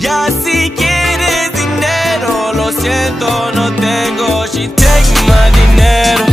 Ya si quieres dinero, lo siento, no tengo. She take my dinero,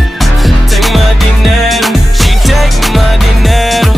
take my dinero. She take my dinero,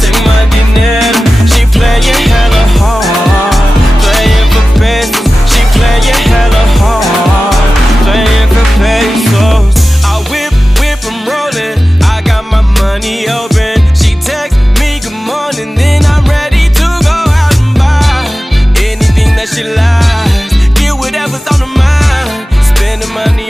take my dinero. She playing hella hard, playing for pesos. She playing hella hard, playing for pesos. I whip, whip, I'm rolling. I got my money open.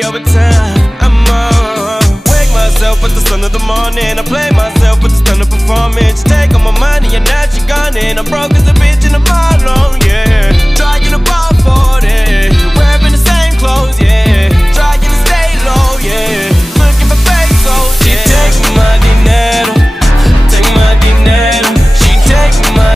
Spending over time. I'm on. Wake myself at the sun of the morning. I play myself with the stun of performance.